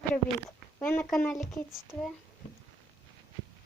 привіт! Ви на каналі TV?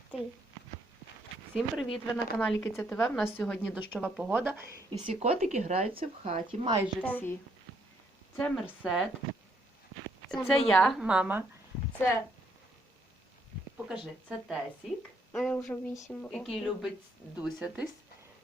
Ти. Всім привіт! Ви на каналі Киця ТВ. У нас сьогодні дощова погода і всі котики граються в хаті. Майже Так. всі. Це Мерсет. Це Це, мама. я, мама. Це покажи, це Тесік, мене вже 8 років. який любить дусятись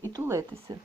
і тулитися.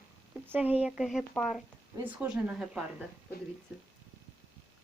Це як гепард. Він схожий на гепарда. Подивіться.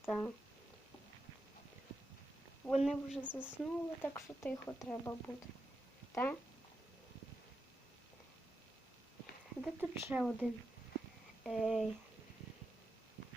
Так. Вони вже заснули, так що тихо треба бути. Так? Де тут ще один? Ей.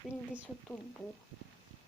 Він десь отут був.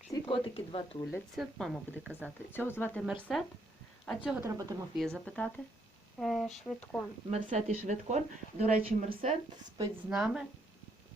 Ці котики два туляться, мама буде казати. Цього звати Мерсет, а цього треба Тимофія запитати. Е, швидко. Мерсет і Швидкон. До речі, Мерсет спить з нами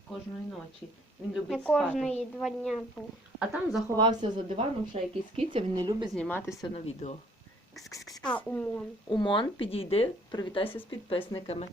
кожної ночі. Він любить Не спати. кожної два дня був. А там заховався за диваном ще якийсь киця, він не любить зніматися на відео. Кс-кс-кс-кс. А, умон. Умон, підійди, привітайся з підписниками.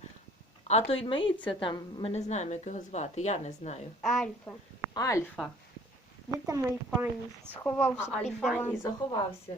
А той миється там, ми не знаємо, як його звати, я не знаю. Альфа. Альфа. Де там Альфані? Сховався А під Альфані диван. заховався.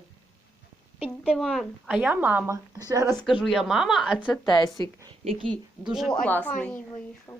Під диван. А я мама. Ще раз кажу, я мама, а це Тесік, який дуже О, класний. Альфаній вийшов.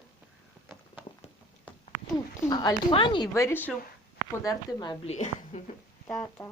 А Альфаній вирішив подерти меблі. Та-та.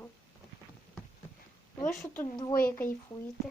Ви що тут двоє кайфуєте?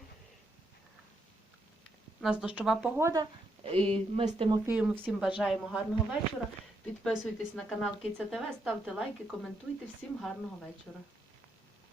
У нас дощова погода. І ми з Тимофієм всім бажаємо гарного вечора. Підписуйтесь на канал Киця ТВ, ставте лайки, коментуйте. Всім гарного вечора.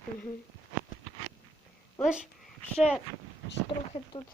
Угу. Лиш ще, ще трохи тут.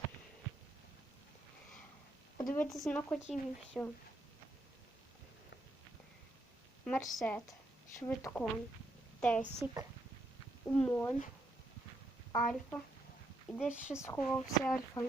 Подивитись на котів і все. Мерсет, Швидкон, Тесік, Умон, Альфа. І десь ще сховався Альфа.